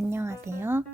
안녕하세요.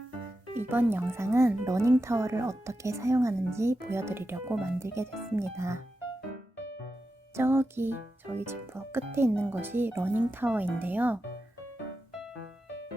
이번 영상은 러닝타워를 어떻게 사용하는지 보여드리려고 만들게 됐습니다. 저기 저희 집 부엌 끝에 있는 것이 러닝타워인데요.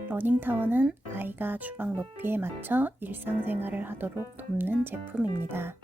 러닝타워는 아이가 주방 높이에 맞춰 일상생활을 하도록 돕는 제품입니다.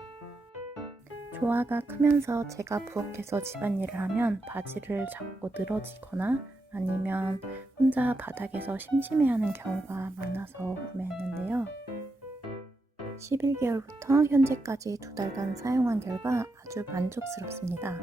조아가 크면서 제가 부엌에서 집안일을 하면 바지를 잡고 늘어지거나 아니면 혼자 바닥에서 심심해하는 경우가 많아서 구매했는데요. 11개월부터 현재까지 두 달간 사용한 결과 아주 만족스럽습니다.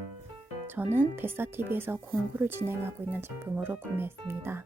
저는 베사TV에서 공구를 진행하고 있는 제품으로 구매했습니다.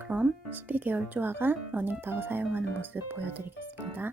그럼 12개월 조아가 러닝타워 사용하는 모습 보여드리겠습니다.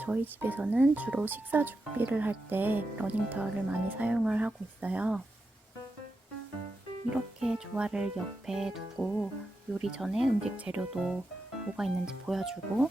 저희 집에서는 주로 식사 준비를 할 때 러닝타워를 많이 사용을 하고 있어요. 이렇게 조화를 옆에 두고 요리 전에 음식 재료도 뭐가 있는지 보여주고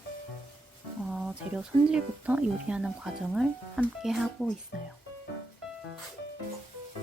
어, 재료 손질부터 요리하는 과정을 함께 하고 있어요.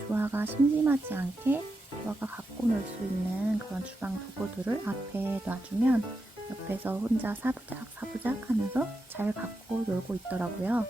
조화가 심심하지 않게 조화가 갖고 놀 수 있는 그런 주방 도구들을 앞에 놔주면 옆에서 혼자 사부작 사부작 하면서 잘 갖고 놀고 있더라고요.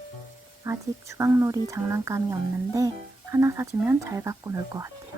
아직 주방놀이 장난감이 없는데 하나 사주면 잘 갖고 놀 것 같아요.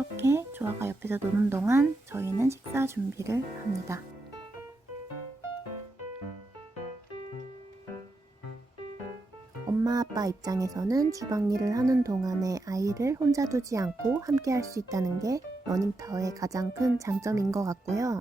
이렇게 조아가 옆에서 노는 동안 저희는 식사 준비를 합니다. 엄마 아빠 입장에서는 주방 일을 하는 동안에 아이를 혼자 두지 않고 함께 할 수 있다는 게 러닝타워의 가장 큰 장점인 것 같고요.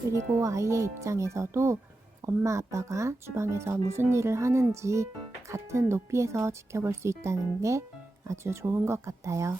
그리고 아이의 입장에서도 엄마 아빠가 주방에서 무슨 일을 하는지 같은 높이에서 지켜볼 수 있다는 게 아주 좋은 것 같아요.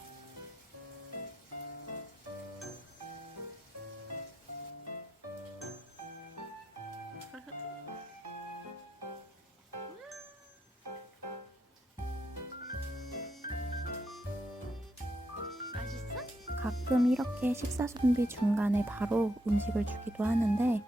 가끔 이렇게 식사 준비 중간에 바로 음식을 주기도 하는데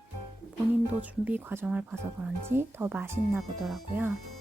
본인도 준비 과정을 봐서 그런지 더 맛있나 보더라고요.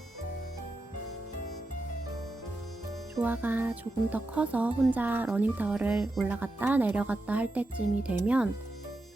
조아가 조금 더 커서 혼자 러닝타워를 올라갔다 내려갔다 할 때쯤이 되면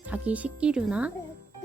자기 식기류나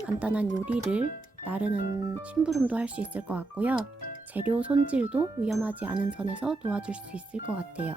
간단한 요리를 나르는 심부름도 할 수 있을 것 같고요. 재료 손질도 위험하지 않은 선에서 도와줄 수 있을 것 같아요.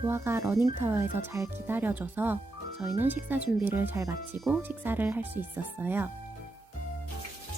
조아가 러닝타워에서 잘 기다려줘서 저희는 식사 준비를 잘 마치고 식사를 할 수 있었어요.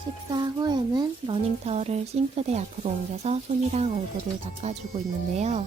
식사 후에는 러닝타워를 싱크대 앞으로 옮겨서 손이랑 얼굴을 닦아주고 있는데요.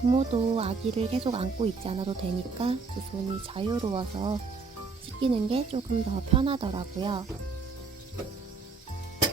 부모도 아기를 계속 안고 있지 않아도 되니까 두 손이 자유로워서 씻기는 게 조금 더 편하더라고요.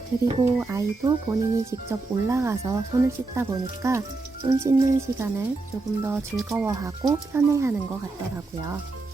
그리고 아이도 본인이 직접 올라가서 손을 씻다 보니까 손 씻는 시간을 조금 더 즐거워하고 편해하는 것 같더라고요.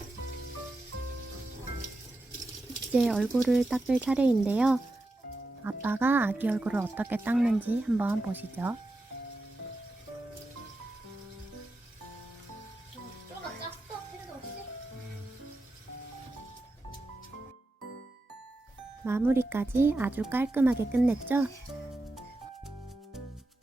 이제 얼굴을 닦을 차례인데요. 아빠가 아기 얼굴을 어떻게 닦는지 한번 보시죠. 마무리까지 아주 깔끔하게 끝냈죠?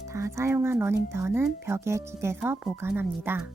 다 사용한 러닝타워는 벽에 기대서 보관합니다.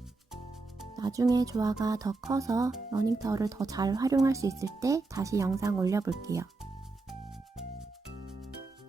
나중에 조화가 더 커서 러닝타워를 더잘 활용할 수 있을 때 다시 영상 올려볼게요.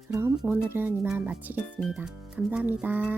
그럼 오늘은 이만 마치겠습니다. 감사합니다.